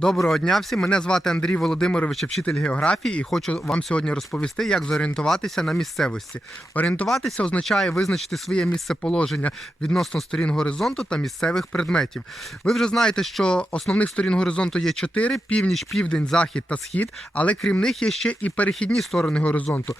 Доброго дня всім. Мене звати Андрій Володимирович, вчитель географії, і хочу вам сьогодні розповісти, як зорієнтуватися на місцевості. Орієнтуватися означає визначити своє місце положення відносно сторін горизонту та місцевих предметів. Ви вже знаєте, що основних сторін горизонту є чотири: північ, південь, захід та схід, але крім них є ще і перехідні сторони горизонту.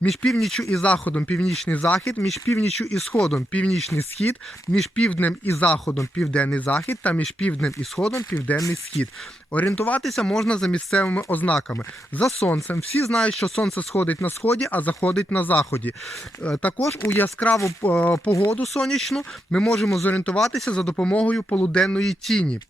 Між північчю і заходом північний захід, між північчю і сходом північний схід, між півднем і заходом південний захід та між півднем і сходом південний схід. Орієнтуватися можна за місцевими ознаками. За сонцем. Всі знають, що сонце сходить на сході, а заходить на заході. Е, Також у яскраву е, погоду сонячну ми можемо зорієнтуватися за допомогою полуденної тіні.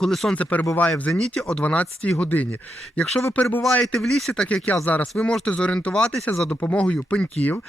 Коли сонце перебуває в зеніті о 12 годині. Якщо ви перебуваєте в лісі, так як я зараз, ви можете зорієнтуватися за допомогою пеньків.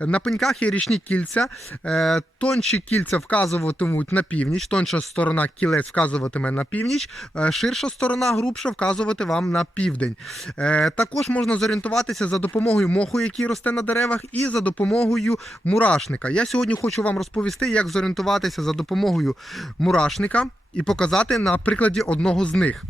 На пеньках є річні кільця. Е, Тонші кільця вказуватимуть на північ, тонша сторона кілець вказуватиме на північ, е, ширша сторона грубша вказувати вам на південь. Е, Також можна зорієнтуватися за допомогою моху, який росте на деревах, і за допомогою мурашника. Я сьогодні хочу вам розповісти, як зорієнтуватися за допомогою мурашника і показати на прикладі одного з них.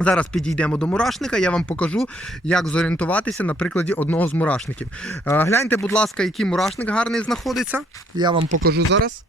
Зараз підійдемо до мурашника, я вам покажу, як зорієнтуватися на прикладі одного з мурашників. Е, Гляньте, будь ласка, який мурашник гарний знаходиться. Я вам покажу зараз.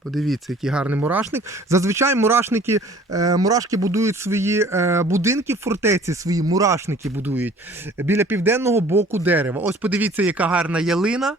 Подивіться, який гарний мурашник. Зазвичай мурашники, е, мурашки будують свої е, будинки, фортеці свої мурашники будують біля південного боку дерева. Ось подивіться, яка гарна ялина.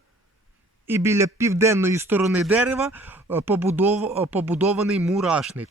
І біля південної сторони дерева е, побудов, е, побудований мурашник.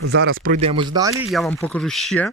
Зараз пройдемось далі. Я вам покажу ще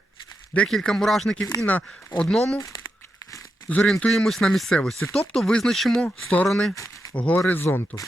декілька мурашників і на одному зорієнтуємось на місцевості. Тобто визначимо сторони горизонту.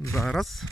Зараз.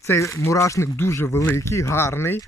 Цей мурашник дуже великий, гарний.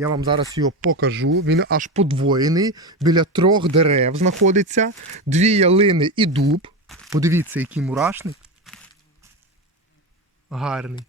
Я вам зараз його покажу. Він аж подвоєний. Біля трьох дерев знаходиться. Дві ялини і дуб. Подивіться, який мурашник. Гарний.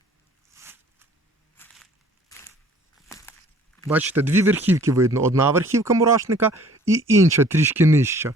Бачите, дві верхівки видно. Одна верхівка мурашника і інша трішки нижча.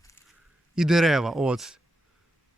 І дерева. От.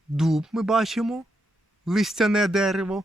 Дуб ми бачимо. Листяне дерево.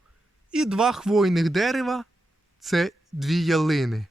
І два хвойних дерева це дві ялини,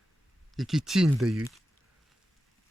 які тінь дають.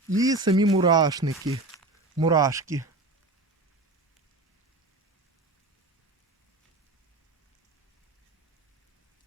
І самі мурашники. Мурашки.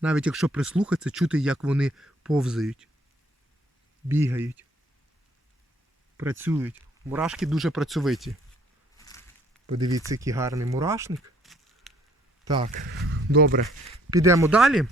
Навіть якщо прислухатися, чути, як вони повзають, бігають, працюють. Мурашки дуже працьовиті. Подивіться, який гарний мурашник. Так, добре. Підемо далі.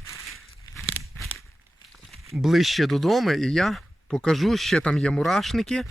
Ближче додому, і я покажу, ще там є мурашники.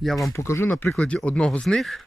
Я вам покажу на прикладі одного з них,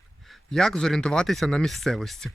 як зорієнтуватися на місцевості.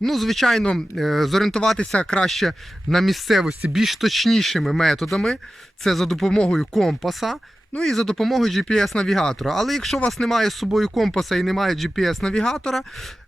Ну, звичайно, е, зорієнтуватися краще на місцевості більш точнішими методами. Це за допомогою компаса, ну і за допомогою GPS-навігатора. Але якщо у вас немає з собою компаса і немає GPS-навігатора,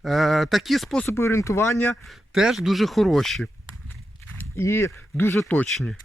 е, такі способи орієнтування теж дуже хороші і дуже точні.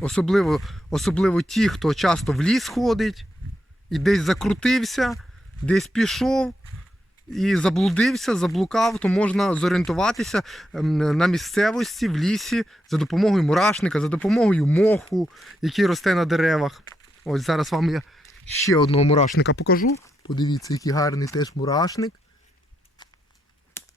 Особливо, особливо ті, хто часто в ліс ходить і десь закрутився, десь пішов і заблудився, заблукав, то можна зорієнтуватися ем, на місцевості в лісі за допомогою мурашника, за допомогою моху, який росте на деревах. Ось зараз вам я ще одного мурашника покажу. Подивіться, який гарний теж мурашник.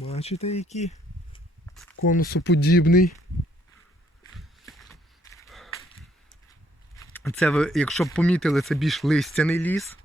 Бачите, який конусоподібний. Це ви, якщо б помітили, це більш листяний ліс.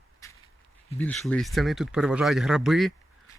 Більш листяний. Тут переважають граби,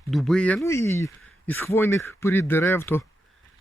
дуби. Ну і із хвойних порід дерев то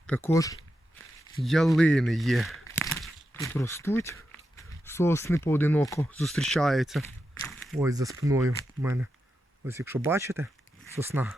також ялини є. Тут ростуть. Сосни поодиноко зустрічаються. Ось за спиною в мене. Ось якщо бачите, сосна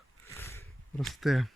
росте.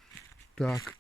Так.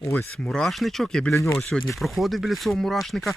Ось мурашничок. Я біля нього сьогодні проходив біля цього мурашника.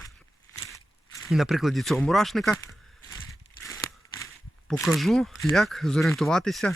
І на прикладі цього мурашника покажу, як зорієнтуватися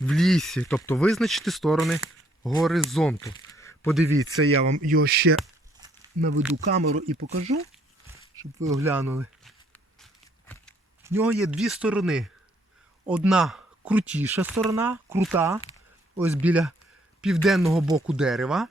в лісі, тобто визначити сторони горизонту. Подивіться, я вам його ще наведу камеру і покажу, щоб ви оглянули. В нього є дві сторони. Одна крутіша сторона, крута, ось біля південного боку дерева.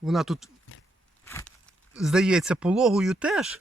Вона тут здається пологою теж,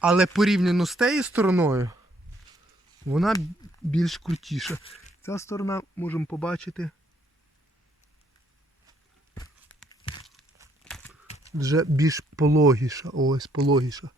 але порівняно з тією стороною, вона більш крутіша. Ця сторона можемо побачити. Вже більш пологіша. Ось пологіша.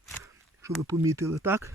Якщо ви помітили, так?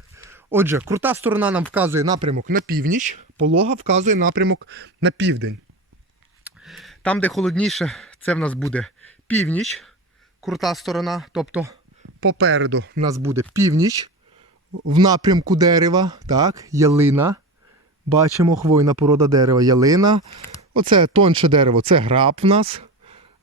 Отже, крута сторона нам вказує напрямок на північ, полога вказує напрямок на південь. Там, де холодніше, це в нас буде північ, крута сторона. Тобто попереду в нас буде північ в напрямку дерева, так, ялина. Бачимо хвойна порода дерева, ялина. Оце тонше дерево, це граб в нас.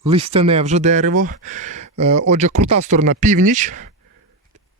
Листяне вже дерево. Е, Отже, крута сторона північ.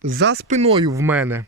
За спиною в мене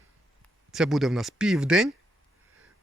це буде в нас південь.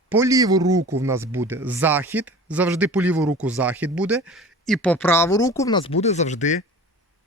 По ліву руку в нас буде захід. Завжди по ліву руку захід буде. І по праву руку в нас буде завжди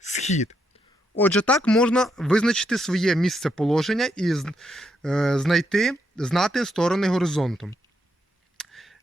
схід. Отже, так можна визначити своє місце положення і е, знайти, знати сторони горизонту.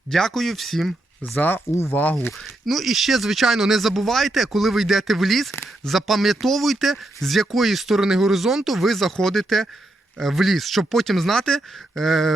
Дякую всім за увагу. Ну і ще, звичайно, не забувайте, коли ви йдете в ліс, запам'ятовуйте, з якої сторони горизонту ви заходите в ліс, щоб потім знати, е,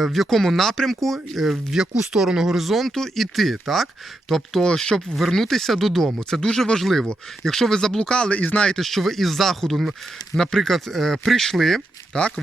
в якому напрямку, е, в яку сторону горизонту йти. Так? Тобто, щоб вернутися додому. Це дуже важливо. Якщо ви заблукали і знаєте, що ви із заходу, наприклад, е, прийшли, так?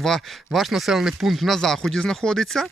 ваш населений пункт на заході знаходиться.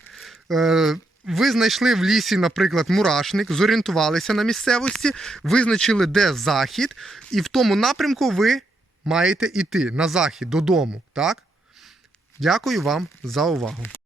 е, ви знайшли в лісі, наприклад, мурашник, зорієнтувалися на місцевості, визначили, де захід, і в тому напрямку ви маєте йти на захід додому. Так? Дякую вам за увагу.